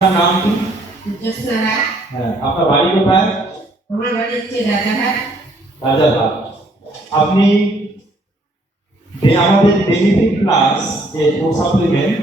নাম কি? হ্যাঁ আপনার বাড়ি কোথায়? আমার বাড়ি হচ্ছে রাজাঘাট রাজারহাট। আপনি যে আমাদের বেনিফিট প্লাস যে ফুড সাপ্লিমেন্ট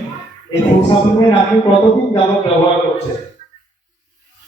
এই ফুড সাপ্লিমেন্ট আপনি কতদিন যাবত ব্যবহার করছেন?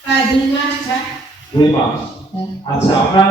প্রায় দুই মাস দুই মাস। আচ্ছা আপনার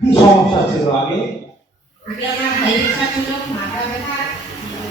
কি সমস্যা ছিল আগে?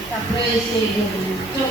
তারপরে চোখ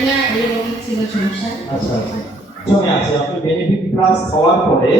না এরকম ছিল সমস্যা আচ্ছা আচ্ছা। চলে আছে আপনি বেনিফিট প্লাস খাওয়ার পরে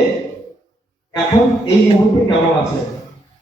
এখন এই মুহূর্তে কেমন আছেন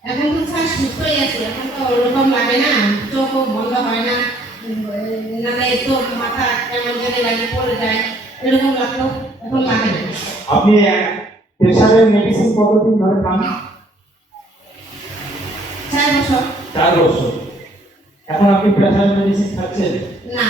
এখন তো স্যার সুস্থই আছে এখন তো ওরকম লাগে না চোখও বন্ধ হয় না উম, তো মাথা কেমন জানি লাগে পড়ে যায় এরকম লাগতো এখন লাগে না। আপনি প্রেশারের মেডিসিন কতদিন ধরে খান? চার বছর চার বছর। এখন আপনি প্রেশার মেডিসিন খাচ্ছেন? না।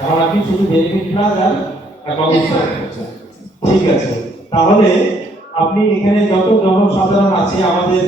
এখন আপনি শুধু বেনিফিট প্লাস আর অ্যাকাউন্ট করছেন। ঠিক আছে। তাহলে আপনি এখানে যত জনসাধারণ আছে আমাদের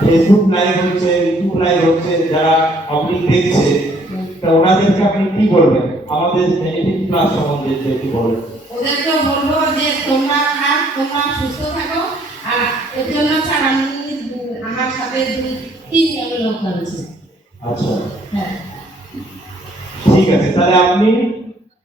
ফেসবুক লাইভ হচ্ছে ইউটিউব লাইভ হচ্ছে যারা আপনি দেখছে তা ওনাদেরকে আপনি কি বলবেন? আমাদের বেনিফিট প্লাস সম্বন্ধে একটু বলবেন। ওদেরকে বলব যে তোমরা খাও তোমরা সুস্থ থাকো আর এর জন্য আমার সাথে দুই তিনজন লোক আছে আচ্ছা। হ্যাঁ। ঠিক আছে তাহলে আপনি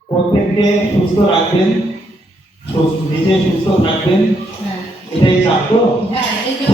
প্রত্যেককে সুস্থ রাখবেন সুস্থ- নিজে সুস্থ থাকবেন। হ্যাঁ। এটাই চাপ তো? হ্যাঁ এই জন্য